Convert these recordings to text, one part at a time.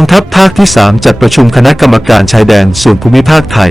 องทัพภาคที่ 3 จัดประชุมคณะกรรมการชายแดนส่วนภูมิภาคไทย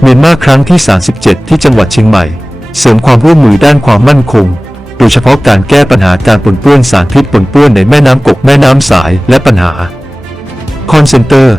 เมียนมาครั้งที่ 37 ที่จังหวัดเชียงใหม่ เสริมความร่วมมือด้านความมั่นคง โดยเฉพาะการแก้ปัญหาการปนเปื้อนสารพิษปนเปื้อนในแม่น้ำกกแม่น้ำสายและปัญหาคอนเซนเตอร์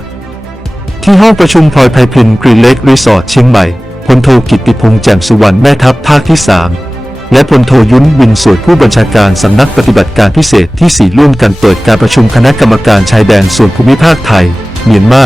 ที่ห้องประชุมพลอยไพพินกรีเล็กรีสอร์ทเชียงใหม่พลโทกิตติพงษ์แจ่มสุวรรณแม่ทัพภาคที่ 3 และพลโทยุ้นวินสวดผู้บัญชาการสำนักปฏิบัติการพิเศษที่ 4 ร่วมกันเปิดการประชุมคณะกรรมการชายแดนส่วนภูมิภาคไทย เมียนมา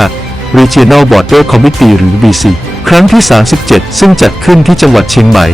Regional Border Committee หรือ BC ครั้งที่ 37 ซึ่งจัดขึ้นที่จังหวัดเชียงใหม่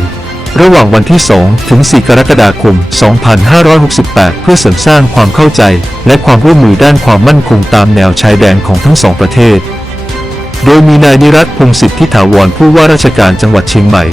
ระหว่างวันที่ 2 ถึง 4 กรกฎาคม 2568 เพื่อเสริมสร้างความเข้าใจ และความร่วมมือด้านความมั่นคงตามแนวชายแดนของทั้งสองประเทศ โดยมีนายนิรัตพงศิษฐ์ที่ถาวรผู้ว่าราชการจังหวัดเชียงใหม่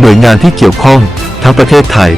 หน่วยงานที่เกี่ยวข้อง ทั้งประเทศไทย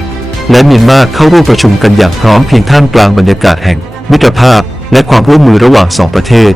และเมียนมาเข้าร่วมประชุมกันอย่างพร้อมเพียงท่ามกลางบรรยากาศแห่ง มิตรภาพ และความร่วมมือระหว่างสองประเทศ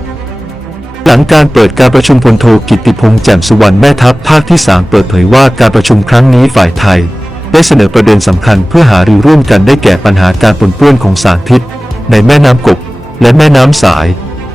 หลังการเปิดการประชุมพลโทกิติพงษ์แจ่มสุวรรณแม่ทัพภาคที่ 3 เปิดเผยว่าการประชุมครั้งนี้ฝ่ายไทย ได้เสนอประเด็นสำคัญเพื่อหารือร่วมกันได้แก่ปัญหาการปนเปื้อนของสารพิษในแม่น้ำกกและแม่น้ำสาย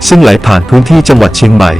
ซึ่งไหลผ่านพื้นที่จังหวัดเชียงใหม่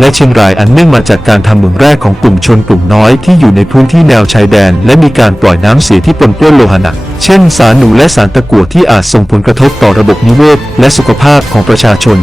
และเชียงรายอันเนื่องมาจากการทำเหมืองแร่ของกลุ่มชนกลุ่มน้อยที่อยู่ในพื้นที่แนวชายแดน และมีการปล่อยน้ำเสียที่ปนเปื้อนโลหะหนัก เช่น สารหนูและสารตะกั่วที่อาจส่งผลกระทบต่อระบบนิเวศ และสุขภาพของประชาชน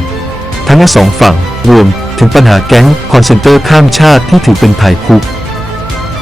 ทั้งสองฝั่งรวมถึงปัญหาแก๊งคอนเซนเตอร์ข้ามชาติที่ถือเป็นภัยคุก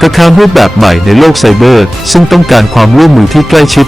กระข้ามรูปแบบใหม่ในโลกไซเบอร์ ซึ่งต้องการความร่วมมือที่ใกล้ชิด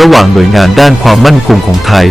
ระหว่างหน่วยงานด้านความมั่นคงของไทย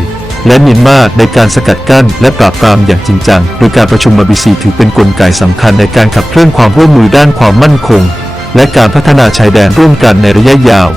และเมียนมาในการสกัดกั้นและปราบปรามอย่างจริงจัง โดยการประชุมมาบีซีถือเป็นนกลไกสำคัญในการขับเคลื่อนความร่วมมือด้านความมั่นคง และการพัฒนาชายแดนร่วมกันในระยะยาว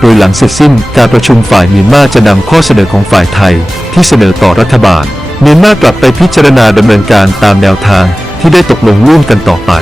โดยหลังเสร็จสิ้นการประชุมฝ่ายเมียนมาจะนำข้อเสนอของฝ่ายไทย ที่เสนอต่อรัฐบาล เมียนมากลับไปพิจารณาดำเนินการตามแนวทางที่ได้ตกลงร่วมกันต่อไป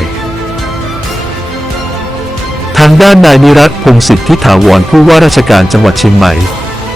ทางด้านนายนิรัตพงศิษฐ์ที่ถาวรผู้ว่าราชการจังหวัดเชียงใหม่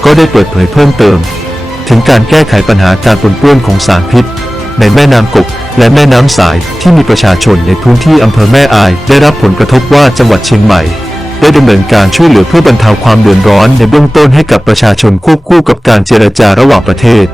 ก็ได้เปิดเผยเพิ่มเติม ถึงการแก้ไขปัญหาการปนเปื้อนของสารพิษ ในแม่น้ำกกและแม่น้ำสายที่มีประชาชนในพื้นที่อำเภอแม่อาย ได้รับผลกระทบว่าจังหวัดเชียงใหม่ ได้ดำเนินการช่วยเหลือเพื่อบรรเทาความเดือดร้อนในเบื้องต้นให้กับประชาชนควบคู่กับการเจรจาระหว่างประเทศ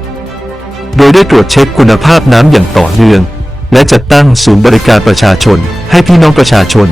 โดยได้ตรวจเช็คคุณภาพน้ำอย่างต่อเนื่อง และจัดตั้งศูนย์บริการประชาชน ให้พี่น้องประชาชน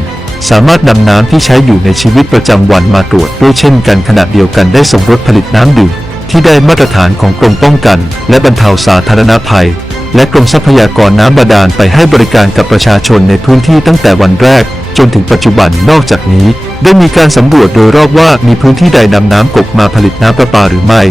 สามารถนำน้ำที่ใช้อยู่ในชีวิตประจำวันมาตรวจด้วยเช่นกันขณะเดียวกันได้ส่งรถผลิตน้ำดื่ม ที่ได้มาตรฐานของกรมป้องกัน และบรรเทาสาธารณภัย และกรมทรัพยากรน้ำบาดาลไปให้บริการกับประชาชนในพื้นที่ตั้งแต่วันแรก จนถึงปัจจุบันนอกจากนี้ ได้มีการสำรวจโดยรอบว่ามีพื้นที่ใดนำน้ำกกมาผลิตน้ำประปาหรือไม่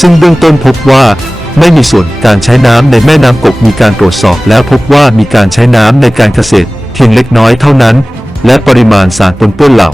ซึ่งเบื้องต้นพบว่าไม่มีส่วนการใช้น้ำในแม่น้ำกกมีการตรวจสอบ แล้วพบว่ามีการใช้น้ำในการเกษตรเพียงเล็กน้อยเท่านั้น และปริมาณสารปนเปื้อนเหล่า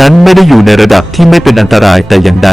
นั้นไม่ได้อยู่ในระดับที่ไม่เป็นอันตรายแต่อย่างใด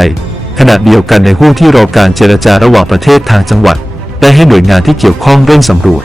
ขณะเดียวกันในห่วงที่รอการเจรจาระหว่างประเทศทางจังหวัด ได้ให้หน่วยงานที่เกี่ยวข้องเร่งสำรวจ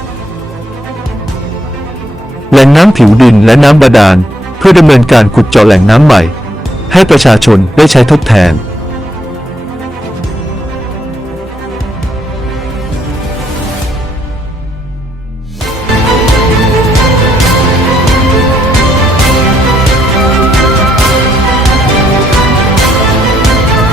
แหล่งน้ำผิวดินและน้ำบาดาล เพื่อดำเนินการขุดเจาะแหล่งน้ำใหม่ ให้ประชาชนได้ใช้ทดแทน